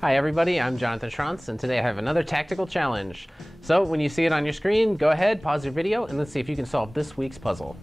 Hi everybody, I'm Jonathan Schrantz, and today I have another tactical challenge. So when you see it on your screen, go ahead, pause your video, and let's see if you can solve this week's puzzle.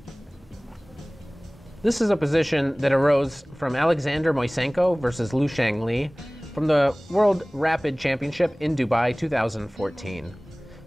This is a position that arose from Alexander Moiseenko versus Lu Shanglei from the World Rapid Championship in Dubai 2014.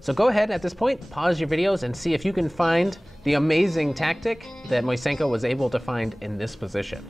So go ahead at this point, pause your videos, and see if you can find the amazing tactic that Moiseenko was able to find in this position.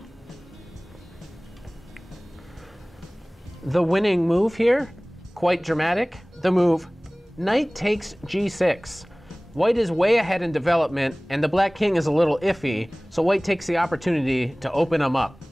The winning move here, quite dramatic. The move, knight takes g6. White is way ahead in development, and the black king is a little iffy, so white takes the opportunity to open him up.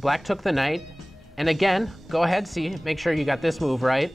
Black took the knight, and again, go ahead, see, make sure you got this move right.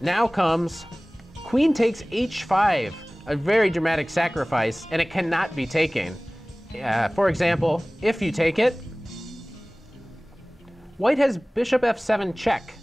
Now comes queen takes h5, a very dramatic sacrifice, and it cannot be taken. Uh, for example, if you take it, White has bishop f7 check,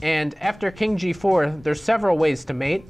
and after king g4, there's several ways to mate.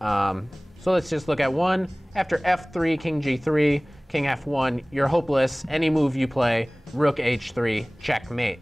Um, so let's just look at one. After f3, king g3, king f1, you're hopeless. Any move you play, rook h3, checkmate.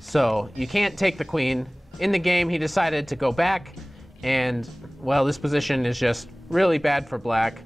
So you can't take the queen. In the game, he decided to go back, and well, this position is just really bad for black.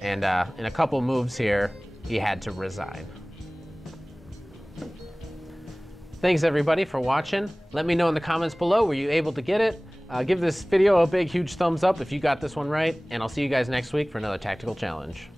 And uh, in a couple moves here, he had to resign. Thanks everybody for watching. Let me know in the comments below, were you able to get it? Uh, give this video a big, huge thumbs up if you got this one right, and I'll see you guys next week for another tactical challenge.